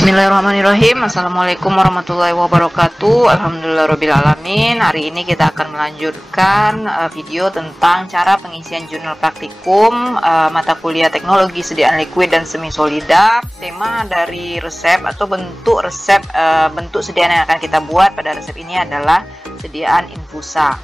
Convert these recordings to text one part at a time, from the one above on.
Bismillahirrahmanirrahim. Assalamualaikum warahmatullahi wabarakatuh. Alhamdulillahirrahmanirrahim Hari ini kita akan melanjutkan uh, video tentang cara pengisian jurnal praktikum uh, mata kuliah teknologi sediaan liquid dan semi solida Tema dari resep atau bentuk resep uh, bentuk sediaan yang akan kita buat pada resep ini adalah sediaan infusa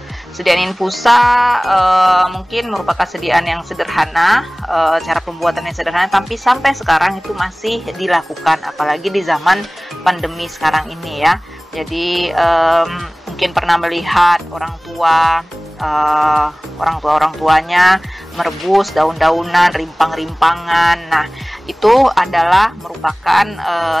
Sediaan infusa uh, mungkin merupakan sediaan yang sederhana, uh, cara pembuatannya sederhana, tapi sampai sekarang itu masih dilakukan, apalagi di zaman pandemi sekarang ini ya. Jadi um, mungkin pernah melihat orang tua, uh, orang tua orang tuanya merebus daun-daunan, rimpang-rimpangan. Nah itu adalah merupakan uh,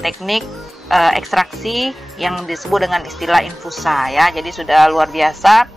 teknik uh, ekstraksi yang disebut dengan istilah infusa ya. Jadi sudah luar biasa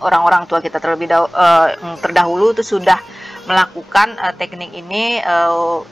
orang-orang tua kita terlebih dah, uh, terdahulu itu sudah melakukan uh, teknik ini uh,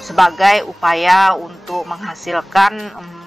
sebagai upaya untuk menghasilkan um,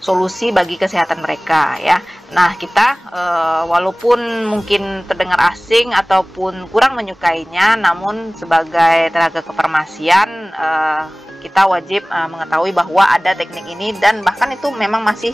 solusi bagi kesehatan mereka ya. Nah, kita uh, walaupun mungkin terdengar asing ataupun kurang menyukainya, namun sebagai tenaga kefarmasian uh, kita wajib uh, mengetahui bahwa ada teknik ini dan bahkan itu memang masih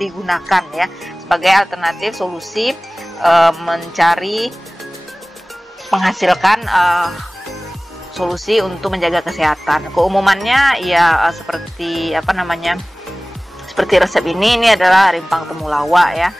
digunakan ya sebagai alternatif solusi uh, mencari menghasilkan uh, solusi untuk menjaga kesehatan. Keumumannya ya uh, seperti apa namanya? Seperti resep ini ini adalah rimpang temulawak ya.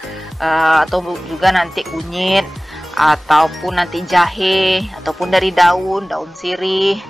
Uh, atau juga nanti kunyit ataupun nanti jahe ataupun dari daun, daun sirih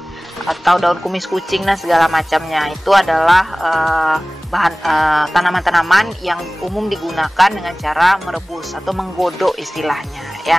atau daun kumis kucing dan segala macamnya itu adalah uh, bahan uh, tanaman-tanaman yang umum digunakan dengan cara merebus atau menggodok istilahnya ya.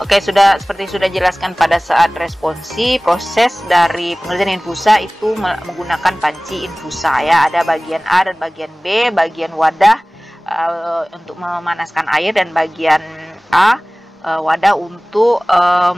Oke, sudah seperti sudah jelaskan pada saat responsi proses dari pengerjaan infusa itu menggunakan panci infusa ya. Ada bagian A dan bagian B, bagian wadah uh, untuk memanaskan air dan bagian A uh, wadah untuk uh,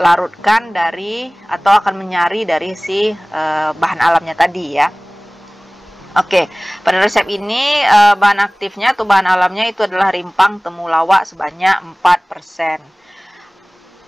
larutkan dari atau akan menyari dari si uh, bahan alamnya tadi ya. Oke, pada resep ini uh, bahan aktifnya atau bahan alamnya itu adalah rimpang temulawak sebanyak 4%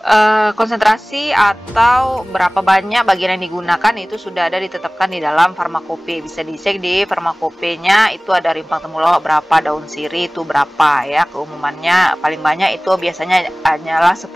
uh, konsentrasi atau berapa banyak bagian yang digunakan itu sudah ada ditetapkan di dalam farmakope bisa dicek di farmakopenya itu ada rimpang temulawak berapa daun sirih itu berapa ya. Keumumannya paling banyak itu biasanya hanyalah 10%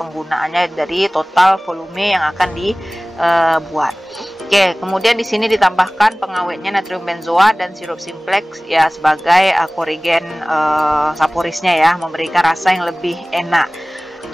penggunaannya dari total volume yang akan dibuat uh, Oke, kemudian di sini ditambahkan pengawetnya natrium benzoat dan sirup simplex ya sebagai uh, korigen uh, saporisnya ya, memberikan rasa yang lebih enak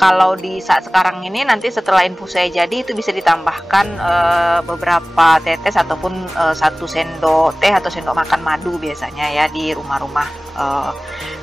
kalau di saat sekarang ini nanti setelah infus saya jadi itu bisa ditambahkan e, beberapa tetes ataupun e, satu sendok teh atau sendok makan madu biasanya ya di rumah-rumah e,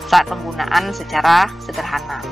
saat penggunaan secara sederhana.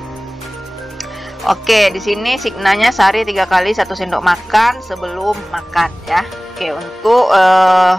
Oke, di sini signanya sehari tiga kali satu sendok makan sebelum makan ya. Oke, untuk e,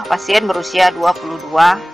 pasien berusia 22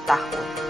tahun.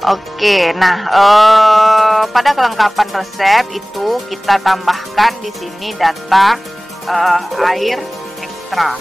Oke, nah eh, pada kelengkapan resep itu kita tambahkan di sini data eh, air ekstra.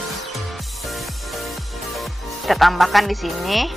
Kita tambahkan di sini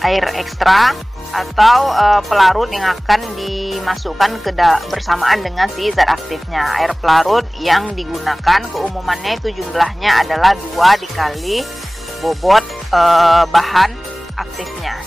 air ekstra atau uh, pelarut yang akan dimasukkan ke bersamaan dengan si zat aktifnya. Air pelarut yang digunakan keumumannya itu jumlahnya adalah dua dikali bobot uh, bahan aktifnya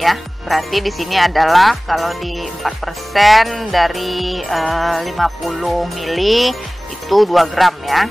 ya. Berarti di sini adalah kalau di 4% dari uh, 50 mili itu 2 gram ya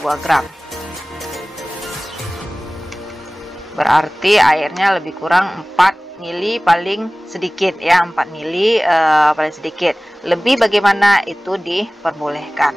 2 gram. Berarti airnya lebih kurang 4 mili paling sedikit ya 4 mili uh, paling sedikit. Lebih bagaimana itu diperbolehkan?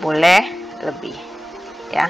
Boleh lebih ya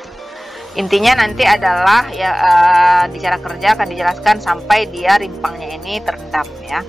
intinya nanti adalah ya uh, di cara kerja akan dijelaskan sampai dia rimpangnya ini terendam ya.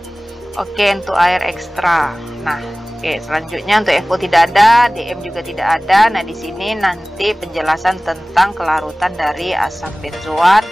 Oke untuk air ekstra. Nah oke selanjutnya untuk FO tidak ada DM juga tidak ada. Nah di sini nanti penjelasan tentang kelarutan dari asam benzoat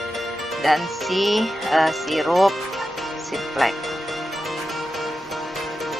dan si uh, sirup simplex.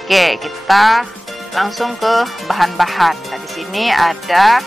Oke kita langsung ke bahan-bahan. Nah di sini ada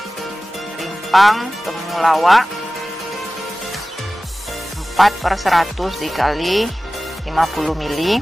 Jepang temulawak 4 per 100 dikali 50 mili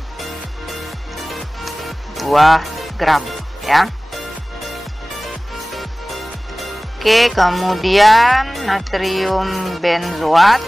2 gram ya Oke, kemudian natrium benzoat.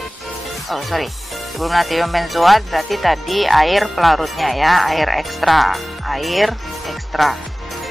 Oh, sorry. Sebelum natrium benzoat berarti tadi air pelarutnya ya, air ekstra, air ekstra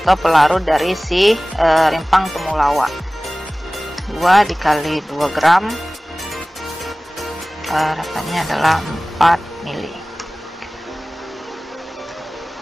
atau pelarut dari si e, rimpang temulawak. 2 dikali 2 gram harapannya adalah 4 mili.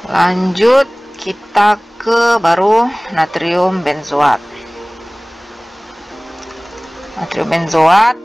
Lanjut kita ke baru natrium benzoat natrium benzoat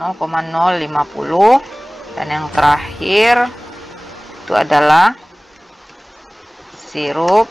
0,050 dan yang terakhir itu adalah sirup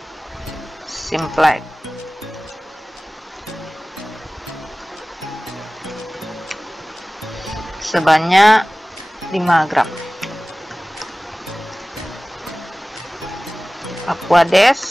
simplex sebanyak 5 gram aquades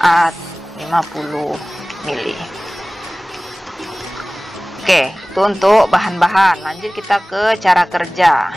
at 50 mili Oke, itu untuk bahan-bahan. Lanjut kita ke cara kerja.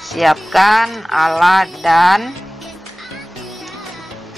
Siapkan alat dan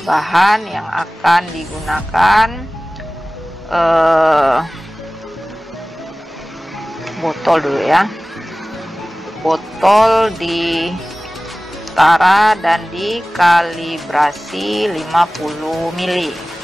bahan yang akan digunakan. Uh, botol dulu ya. Botol di tara dan dikalibrasi 50 mili.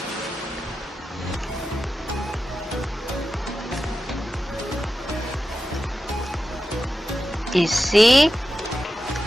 isi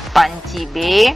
panci B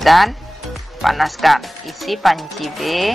dan panaskan isi panci B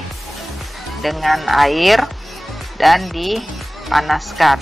dengan air dan dipanaskan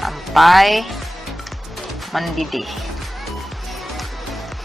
sampai mendidih.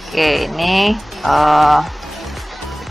Oke ini uh,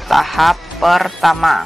tahap pertama.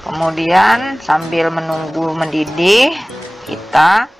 Kemudian sambil menunggu mendidih kita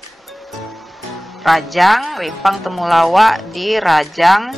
rajang rimpang temulawak di rajang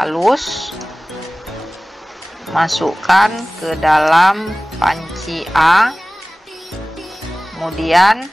halus masukkan ke dalam panci A. Kemudian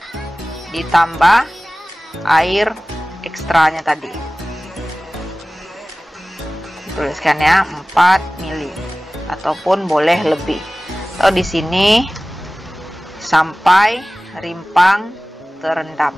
ditambah air ekstranya tadi. Tuliskan ya 4 mili. Ataupun boleh lebih. Atau di sini sampai rimpang terendam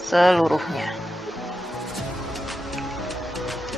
seluruhnya.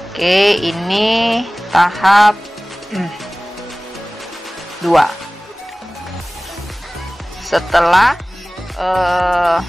Oke, ini tahap 2. Hmm, Setelah eh,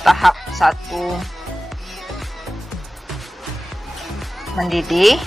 tahap 1 mendidih,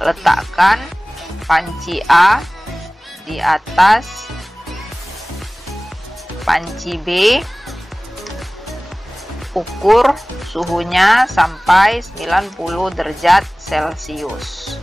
letakkan panci A di atas panci B ukur suhunya sampai 90 derajat celcius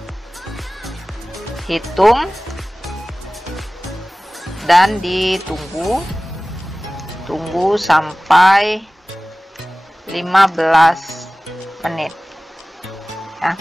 hitung dan ditunggu tunggu sampai 15 menit. Ya.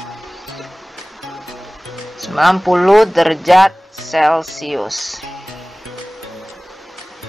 90 derajat Celcius.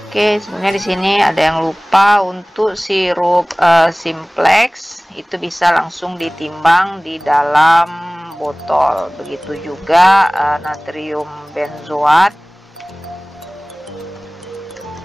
Oke, sebenarnya di sini ada yang lupa untuk sirup uh, simplex. Itu bisa langsung ditimbang di dalam botol. Begitu juga uh, natrium benzoat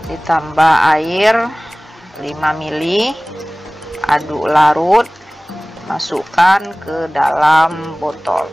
ditambah air 5 mili aduk larut masukkan ke dalam botol.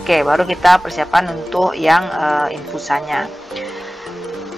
Oke, baru kita persiapan untuk yang uh, infusannya.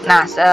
Nah, se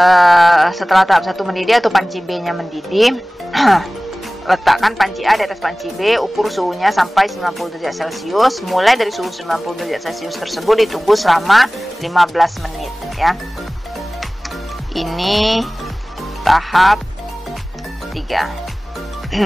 setelah tahap satu mendidih atau panci B-nya mendidih, letakkan panci A di atas panci B, ukur suhunya sampai 90 derajat Celcius. Mulai dari suhu 90 derajat Celcius tersebut ditunggu selama 15 menit ya. Ini tahap 3.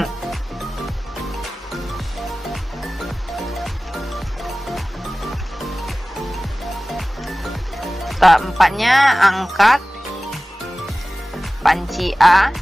keempatnya angkat panci A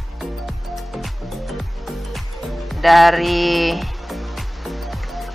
dari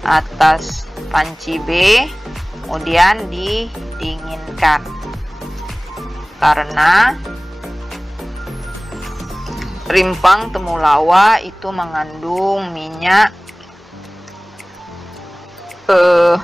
atas panci B kemudian didinginkan karena rimpang temulawak itu mengandung minyak eh,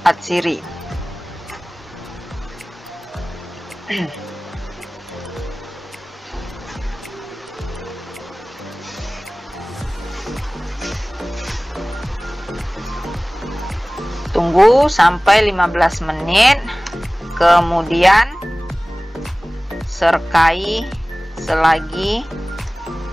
atsiri. Tunggu sampai 15 menit. Kemudian serkai selagi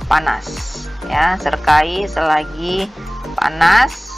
panas. Ya serkai selagi panas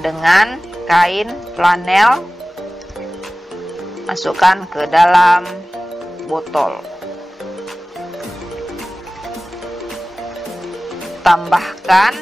dengan kain flanel. Masukkan ke dalam botol. Tambahkan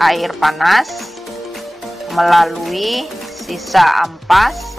air panas melalui sisa ampas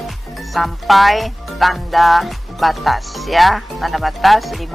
sampai tanda batas ya. Tanda batas 50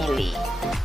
mili.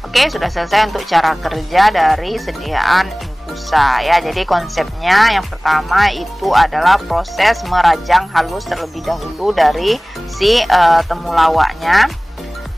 Oke sudah selesai untuk cara kerja dari sediaan infusa ya. Jadi konsepnya yang pertama itu adalah proses merajang halus terlebih dahulu dari si uh, temulawaknya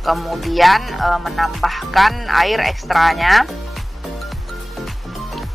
kemudian uh, menambahkan air ekstranya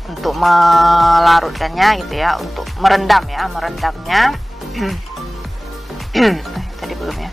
untuk melarutkannya gitu ya untuk merendam ya merendamnya. Tadi belum ya.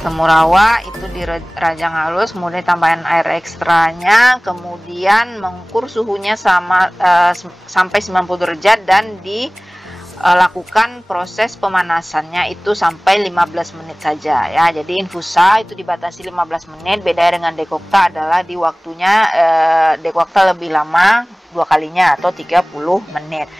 Temurawa itu dirajang halus kemudian tambahan air ekstranya kemudian mengukur suhunya sama uh, sampai 90 derajat dan dilakukan proses pemanasannya itu sampai 15 menit saja ya. Jadi infusa itu dibatasi 15 menit. Beda dengan dekokta adalah di waktunya uh, dekokta lebih lama dua kalinya atau 30 menit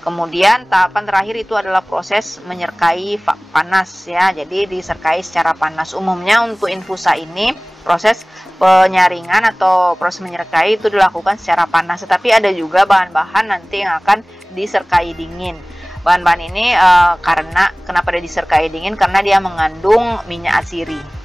Kemudian tahapan terakhir itu adalah proses menyerkai panas ya. Jadi diserkai secara panas. Umumnya untuk infusa ini proses penyaringan atau proses menyerkai itu dilakukan secara panas. Tetapi ada juga bahan-bahan nanti yang akan diserkai dingin. Bahan-bahan ini e, karena kenapa dia diserkai dingin? Karena dia mengandung minyak asiri.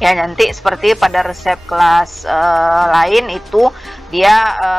Ya nanti seperti pada resep kelas e, lain itu dia e,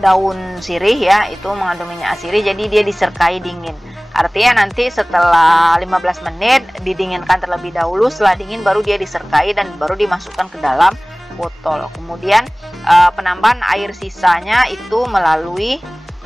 daun sirih ya itu mengandung minyak asiri jadi dia disertai dingin. Artinya nanti setelah 15 menit didinginkan terlebih dahulu setelah dingin baru dia disertai dan baru dimasukkan ke dalam botol. Kemudian uh, penambahan air sisanya itu melalui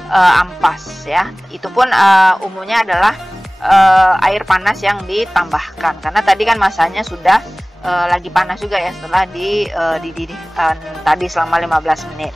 uh, ampas ya. Itu pun uh, umumnya adalah uh, air panas yang ditambahkan karena tadi kan masanya sudah uh, lagi panas juga ya setelah di uh, dididihkan tadi selama 15 menit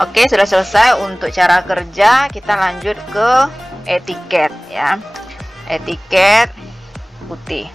Oke, sudah selesai untuk cara kerja. Kita lanjut ke etiket ya. Etiket putih.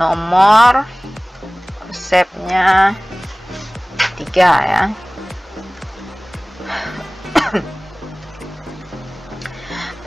Nomor resepnya 3 ya.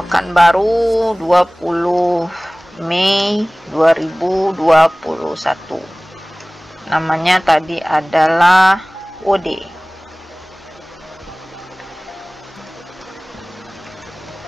Pekanbaru 20 Mei 2021 namanya tadi adalah OD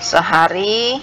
sehari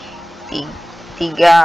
tiga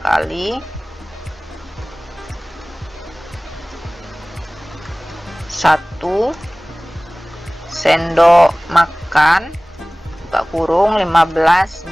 kali. Satu sendok makan buka kurung 15 mili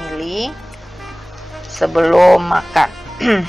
sebelum makan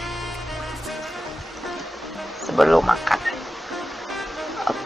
sebelum makan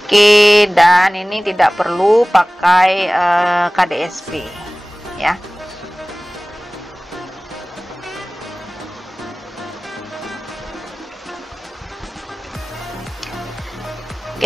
Oke, dan ini tidak perlu pakai uh, eh, KDSP ya.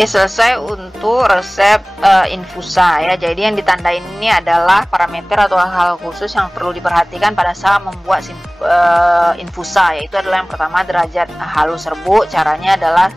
Oke, selesai untuk resep uh, infusa ya. Jadi yang ditandai ini adalah parameter atau hal, khusus yang perlu diperhatikan pada saat membuat uh, infusa yaitu adalah yang pertama derajat halus serbuk. Caranya adalah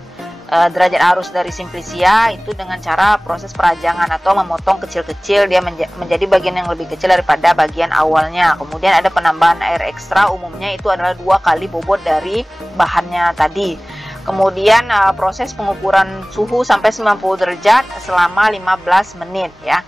uh, derajat arus dari simplisia itu dengan cara proses perajangan atau memotong kecil-kecil dia menja menjadi bagian yang lebih kecil daripada bagian awalnya kemudian ada penambahan air ekstra umumnya itu adalah dua kali bobot dari bahannya tadi kemudian uh, proses pengukuran suhu sampai 90 derajat selama 15 menit ya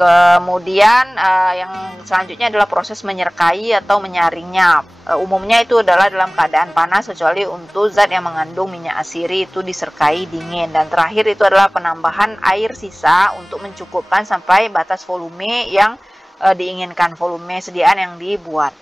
Kemudian uh, yang selanjutnya adalah proses menyerkai atau menyaringnya. Uh, umumnya itu adalah dalam keadaan panas kecuali untuk zat yang mengandung minyak asiri itu diserkai dingin. Dan terakhir itu adalah penambahan air sisa untuk mencukupkan sampai batas volume yang uh, diinginkan volume sediaan yang dibuat.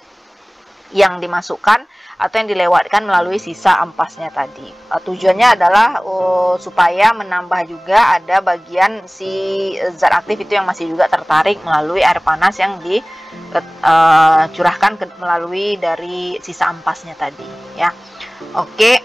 Yang dimasukkan atau yang dilewatkan melalui sisa ampasnya tadi. Uh, tujuannya adalah uh, supaya menambah juga ada bagian si zat aktif itu yang masih juga tertarik melalui air panas yang dicurahkan uh, melalui dari sisa ampasnya tadi ya. Oke.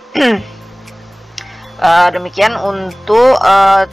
uh, demikian untuk uh,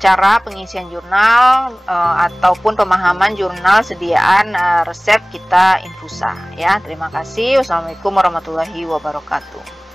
cara pengisian jurnal uh, ataupun pemahaman jurnal sediaan uh, resep kita infusa ya. Terima kasih. Wassalamualaikum warahmatullahi wabarakatuh